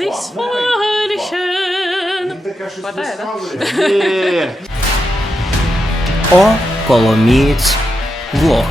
sich verherrlichen. Хватає, да? О, Коломієць влог.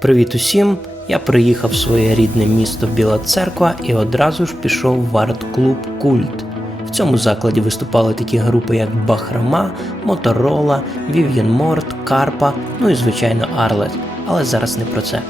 Привіт усім! Я приїхав в своє рідне місто Біла Церква і одразу ж пішов в арт-клуб Культ. В цьому закладі виступали такі групи, як Бахрама, Моторола, Вів'єн Морт, Карпа, ну і звичайно Арлет. Але зараз не про це.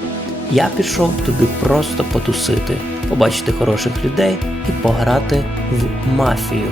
Я пішов туди просто потусити, побачити хороших людей і пограти в мафію.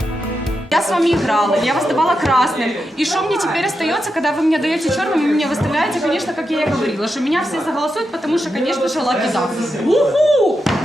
Я с вами играла, я вас давала красным. И что мне теперь остается, когда вы мне даете черным, вы меня выставляете, конечно, как я и говорила, что меня все заголосуют, потому что, конечно же, Лаки да. Уху!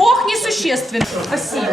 Бог несуществен. Спасибо.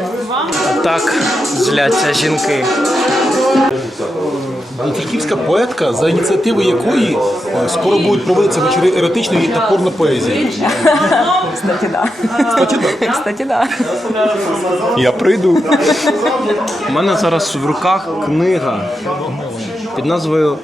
Так зляться жінки. Франківська поетка, за ініціативи якої е, скоро будуть проводитися вечори еротичної та порнопоезії. Кстати, да. Кстати, да. Кстати, да. Я прийду. У мене зараз в руках книга під назвою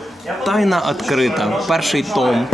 Тайна відкрита. Перший том.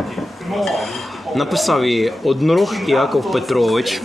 Написав її однорог Іаков Петрович.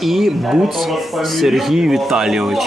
І Буц Сергій Віталійович.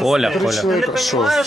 Коля, Коля.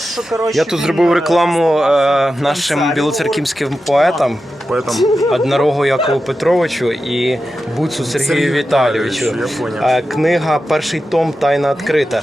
Я тут зробив рекламу е, нашим білоцерківським поетам. Поэтому Однорогу Якову Петровичу і Буцу Сергію Віталійовичу. Е, Книга Перший том Тайна відкрита.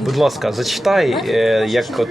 Будь ласка, зачитай, е, як от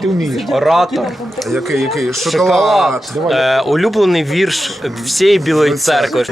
ти вмієш. оратор. Який, який? Шоколад. Шоколад. Е, улюблений вірш всієї білої церкви.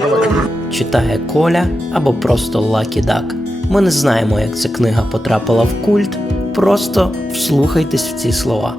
Читає Коля або просто Лакі Дак. Ми не знаємо, як ця книга потрапила в культ. Просто вслухайтесь в ці слова.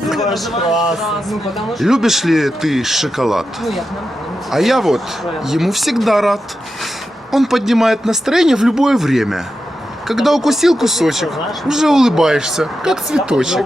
Любишь ли ты шоколад? А я вот ему всегда рад. Он поднимает настроение в любое время. Когда укусил кусочек, уже улыбаешься, как цветочек.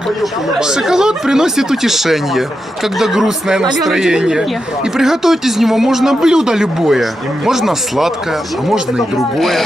Шоколад приносит утешение, когда грустное настроение. И приготовить из него можно блюдо любое. Можно сладкое, а можно и другое.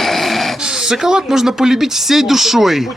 Шоколад можно полюбить всей душой.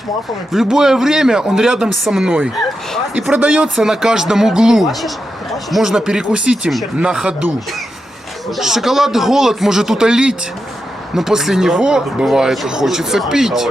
В любое время он рядом со мной. И продается на каждом углу. Можно перекусить им на ходу. Шоколад голод может утолить, но после него, бывает, хочется пить.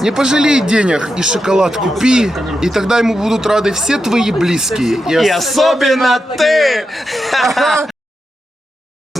Не пожалей денег и шоколад купи, и тогда ему будут рады все твои близкие. И ос- особливо ти!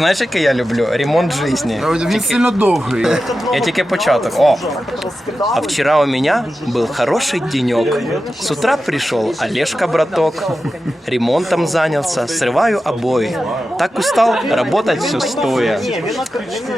Знаєш, яке я люблю? Ремонт житті. Він сильно довгий. Я тільки початок. О! А вчера у меня был хороший денек. С утра пришел Олежка, браток. Ремонтом занялся, срываю обои. Так устал, работать все стоя.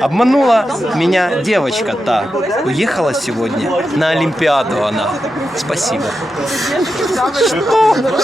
Обманула меня девочка та. Уехала сегодня на Олимпиаду она. Спасибо.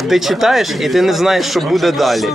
Ти читаєш і ти не знаєш, що буде далі.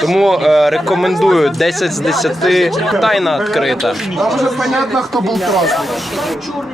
Тому е, рекомендую 10 з 10 тайна відкрита. Там уже понятно, кто был красный.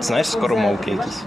Знаєш скоромовки якісь?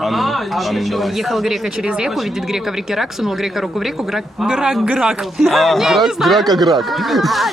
Ану, ану, давай. Ехал грека через реку, видит грека в реке рак, сунул грека руку в реку, грак, грак, грак. Грак, грака, грак.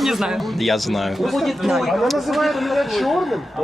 Не знаю. Я знаю.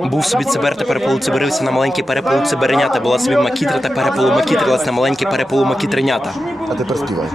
Був собі цибер, тепер полуциберився на маленькі переполуциберенята. Була собі макітра, та переполумакітрилась на маленькі переполумакітренята. А тепер співай.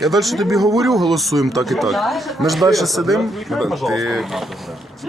Я далі тобі говорю, голосуємо так і так. Ми ж далі сидимо. Ти,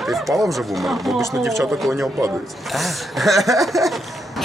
ти впала вже в умер, бо обично дівчата коло нього падають.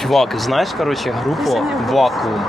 Чувак, знаєш, коротше, групу Вакуум.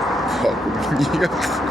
Ні,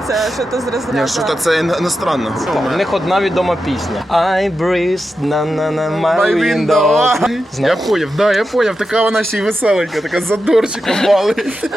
Це що то з розряду. що то це ін- іностранна група. У них одна відома пісня. I breathe на на на my My window. window. Я поняв, да, я поняв. Така вона ще й веселенька, така з задорчиком валить.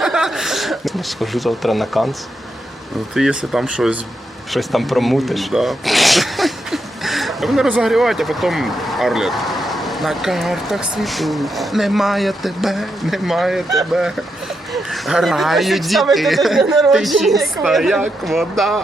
Схожу завтра на канц. Ну ти якщо там щось, Щось там промутиш. да. А Вони розогрівають, а потім Арлет. На картах світу немає тебе, немає тебе. Грають діти, ти чиста, як вода.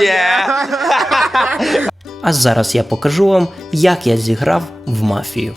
Є! А зараз я покажу вам, як я зіграв в мафію.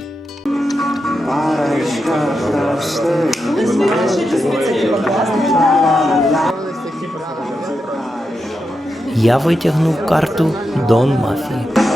Я витягнув карту Дон Мафії.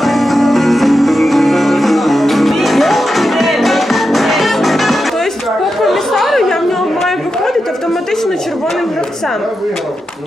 Червоним гравцем.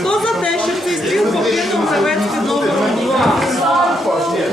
Хто за те, щоб цей стіл покинув гравець під номером 2?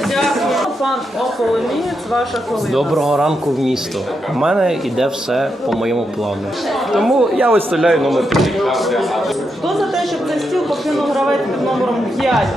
Дякую. Пан Околомієць, ваша хвилина. Доброго ранку в місто. У мене йде все по моєму плану. Тому я виставляю номер 3. Хто за те, щоб цей стіл покинув гравець під номером 5?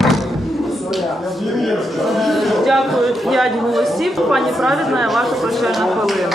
Дякую, 5 голосів. Пані Правідна, ваша прощальна хвилина.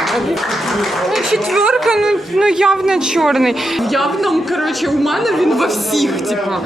Ну, четверка, ну, ну явно чорний. В явному, коротше, у мене він во всіх, типа.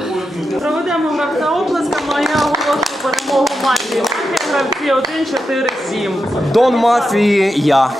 Проведемо гравця оплесками, а я оголошую перемогу мафії. Мафія гравці 1, 4, 7. Дон мафії я.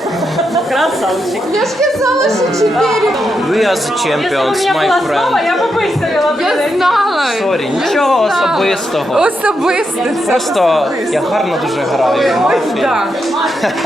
Красавчик. Я ж казала, що чотири. We are the champions, my friend. я вистрілила. Я знала. Сорі, нічого особистого. Особисто. Це Просто я гарно дуже граю. в мафію. да.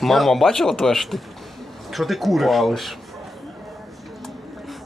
Мама бачила твоє, що ти Що ти куриш? палиш?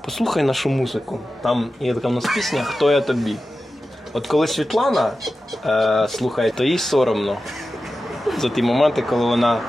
Послухай нашу музику. Там є така в нас пісня Хто я тобі. От коли Світлана е, слухає, то їй соромно за ті моменти, коли вона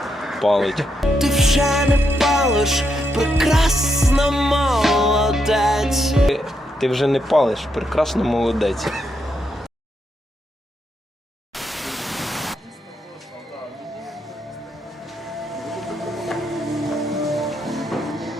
палить. Ти вже не палиш, прекрасна молодець. Ти, ти вже не палиш, прекрасно молодець.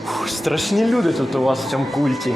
Фух, Страшні люди тут у вас в цьому культі.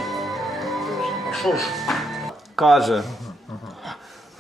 Що ж? Каже.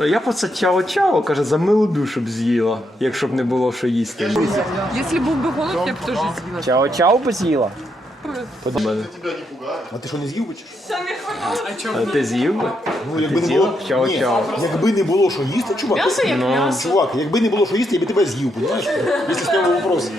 Я по це чао-чао, каже, за милу душу б з'їла, якщо б не було що їсти. Якщо був би голод, я б теж з'їла. Чао-чао б з'їла? Под мене. А ти що не з'їв би? чи? А ти з'їв би? Ну, якби не було, Чао-чао. Якби не було що їсти, чувак. М'ясо як м'ясо. Чувак, якби не було що їсти, я би тебе з'їв, розумієш? Якщо з тебе вопрос.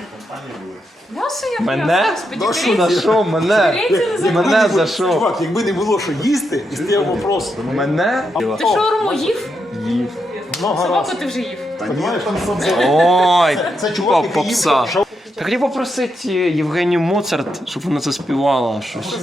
М'ясо як Мене? м'ясо. Ну, а що на Що, мене? Мене за що? Чувак, якби не було що їсти, і з тебе вопрос. Мене? Ти шаурму їв? Їв. Собаку ти вже їв. Там Ой, Це чувак, який їв попса. Так хотів попросити Євгенію Моцарт, щоб вона заспівала щось.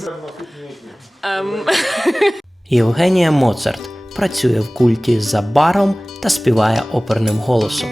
Євгенія Моцарт працює в культі за баром та співає оперним голосом.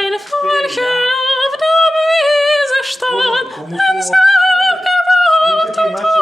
Eine Freundschaft auf dieser Stadt, ein Sauergebot und unbekannt,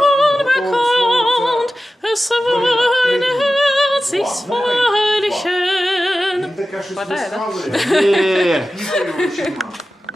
es war ein Herz, ich fröhlichen.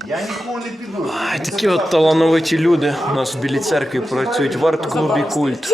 Я нікого не піду. Ай, такі от талановиті люди у нас в Білій церкві працюють в арт-клубі культ.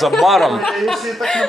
За баром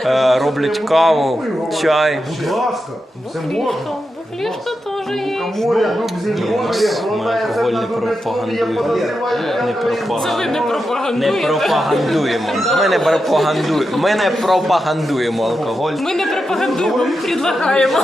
е, роблять каву, чай. Будь ласка, це можна. Буфлишка тоже есть. Море, дуб зелений, Ми алкоголь не пропагандуємо. Не пропагандуємо. Не пропагандуємо. Ми не пропагандуємо. Ми не пропагандуємо алкоголь. Ми не пропагандуємо, ми предлагаємо.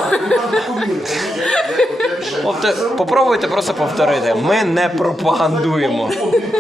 Повтор- Попробуйте просто повторити. Ми не пропагандуємо.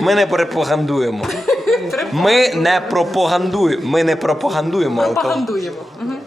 Ми не пропагандуємо. Ми не пропагандуємо. Ми не пропагандуємо алкоголь. Пропагандуємо. Мгм.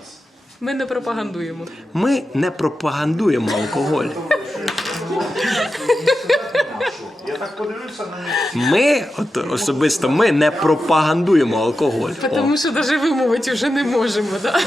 Ми не пропагандуємо. Ми не пропагандуємо алкоголь. Я так подивився на. Ми, от особисто ми не пропагандуємо алкоголь. Тому що навіть вимовити вже не можемо, да?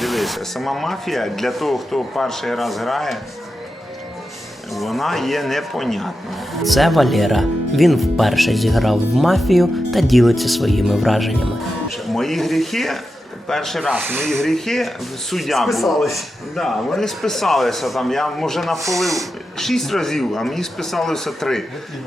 Дивися, сама мафія для того, хто перший раз грає, вона є непонятна. Це Валера. Він вперше зіграв в мафію та ділиться своїми враженнями. Мої гріхи, перший раз, мої гріхи суддя був. Списались. Да, вони списалися там. Я може нафолив шість разів, а мені списалося три.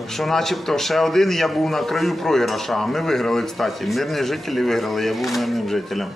Що начебто ще один я був на краю програша, а ми виграли, кстати. Мирні жителі виграли, я був мирним жителем.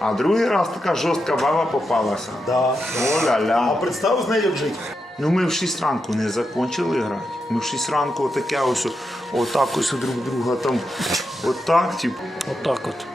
А другий раз така жорстка баба попалася. Да. О-ля-ля. А представ з нею як жити. Ну ми в 6 ранку не закончили грати. Ми в 6 ранку отаке ось, отак ось друг друга там, отак, типу. Отак от.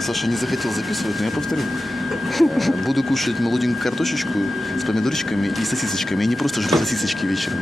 Саша не захотел записывать, но я повторю. Буду кушать молоденькую картошечку с помидорчиками и сосисочками. Я не просто жру сосисочки вечером.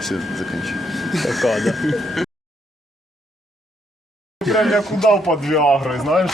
Все, заканчиваю. Як удав під Віагрою, знаєш?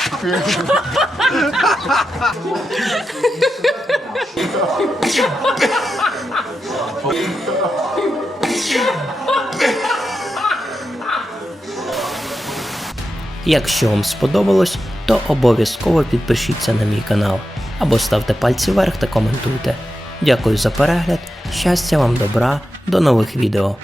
Якщо вам сподобалось, то обов'язково підпишіться на мій канал або ставте пальці вверх та коментуйте. Дякую за перегляд, щастя вам, добра, до нових відео.